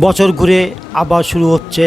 বছর ঘুরে আবার শুরু হচ্ছে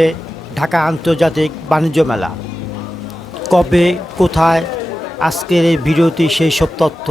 ঢাকা আন্তর্জাতিক বাণিজ্য মেলা। কবে, কোথায়, আজকের এই ভিডিওটি সেই সব তথ্য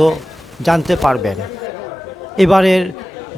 জানতে পারবেন। এবারের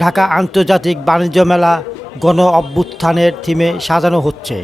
ঢাকা আন্তর্জাতিক বাণিজ্য মেলা গণ অভ্যুত্থানের থিমে সাজানো হচ্ছে।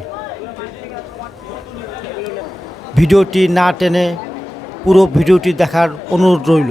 ভিডিওটি না টেনে পুরো ভিডিওটি দেখার অনুরোধ রইল।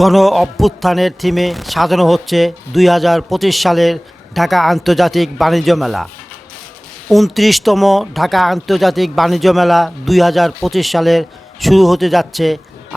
গণ অভ্যুত্থানের থিমে সাজানো হচ্ছে দুই হাজার পঁচিশ সালের ঢাকা আন্তর্জাতিক বাণিজ্য মেলা। উনত্রিশতম ঢাকা আন্তর্জাতিক বাণিজ্য মেলা দুই হাজার পঁচিশ সালের শুরু হতে যাচ্ছে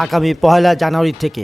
আগামী পয়লা জানুয়ারি থেকে।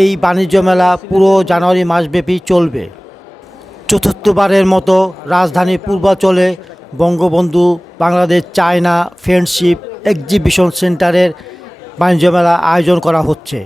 এই বাণিজ্য মেলা পুরো জানুয়ারি মাসব্যাপী চলবে। চতুর্থবারের মতো রাজধানী পূর্বাঞ্চলে Bangabandhu, Bangladesh, China, friendship, exhibition সেন্টারের বাণিজ্য মেলা আয়োজন করা হচ্ছে।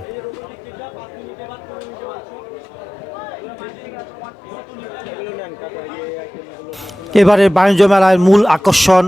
এবারের বাণিজ্য মেলার মূল আকর্ষণ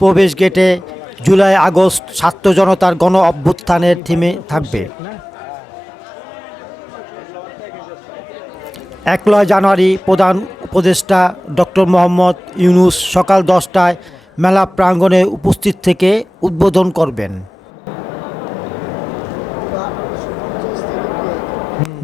প্রবেশ গেটে জুলাই আগস্ট ছাত্র জনতার গণ অভ্যুত্থানের থিমে থাকবে। একলয় জানুয়ারি প্রধান উপদেষ্টা ডক্টর মোহাম্মদ ইউনুস সকাল দশটায় মেলা প্রাঙ্গণে উপস্থিত থেকে উদ্বোধন করবেন।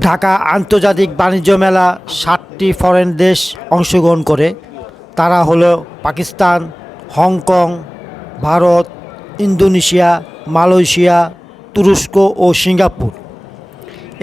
ঢাকা আন্তর্জাতিক বাণিজ্য মেলা ষাটটি ফরেন দেশ অংশগ্রহণ করে। তারা হলো Pakistan, Hong Kong, Bharat, Indonesia, Malaysia, তুরস্ক ও সিঙ্গাপুর।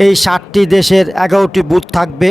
এই ষাটটি দেশের এগারোটি বুথ থাকবে।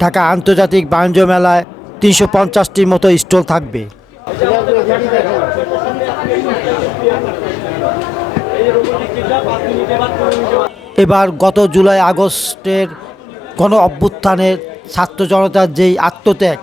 ঢাকা আন্তর্জাতিক বাণিজ্য মেলায় তিনশো পঞ্চাশটির মতো স্টল থাকবে। এবার গত জুলাই আগস্টের গণ অভ্যুত্থানের ছাত্র জনতার যেই আত্মত্যাগ,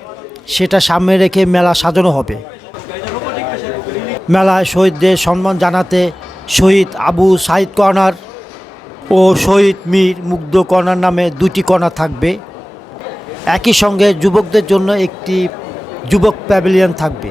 সেটা সামনে রেখে মেলা সাজানো হবে। মেলায় শহীদদের সম্মান জানাতে শহীদ আবু সাইদ কর্নার ও শহীদ মীর মুগ্ধ কর্নার নামে দুটি কর্নার থাকবে। একই সঙ্গে যুবকদের জন্য একটি যুবক প্যাভিলিয়ন থাকবে।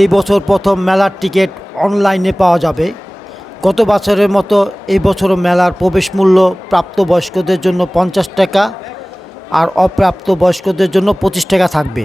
এই বছর প্রথম মেলার টিকিট অনলাইনে পাওয়া যাবে। গত বছরের মতো এই বছরও মেলার প্রবেশ মূল্য প্রাপ্তবয়স্কদের জন্য পঞ্চাশ টাকা আর অপ্রাপ্ত বয়স্কদের জন্য পঁচিশ টাকা থাকবে।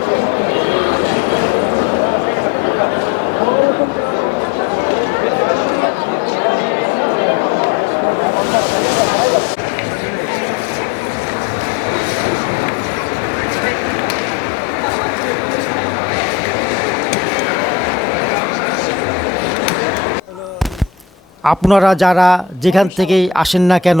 আপনারা যারা যেখান থেকেই আসেন না কেন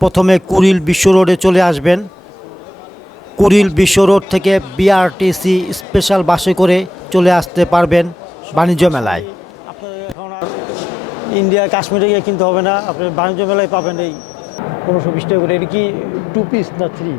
প্রথমে কুড়িল বিশ্ব রোডে চলে আসবেন। কুড়িল বিশ্ব রোড থেকে বিআরটিসি স্পেশাল বাসে করে চলে আসতে পারবেন বাণিজ্য মেলায়। ইন্ডিয়া কাশ্মীরে গিয়ে কিনতে হবে না আপনি বাণিজ্য মেলায় পাবেন এই পনেরোশো বিশ টাকা করে। এটা কি টু পিস না থ্রি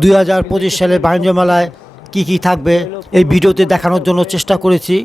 দুই হাজার পঁচিশ সালের বাণিজ্য মেলায় কী কী থাকবে এই ভিডিওতে দেখানোর জন্য চেষ্টা করেছি।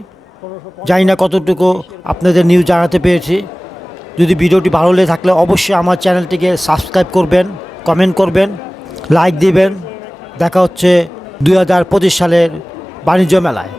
জানি না কতটুকু আপনাদের নিউজ জানাতে পেরেছি। যদি ভিডিওটি ভালো লেগে থাকলে অবশ্যই আমার চ্যানেলটিকে সাবস্ক্রাইব করবেন কমেন্ট করবেন লাইক দিবেন। দেখা হচ্ছে দুই হাজার পঁচিশ সালের বাণিজ্য মেলায়।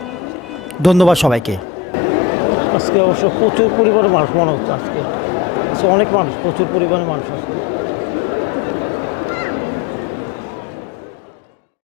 ধন্যবাদ সবাইকে। আজকে অবশ্য প্রচুর পরিমাণে মানুষ, মনে হচ্ছে আজকে। অনেক মানুষ, প্রচুর পরিমাণে মানুষ আজকে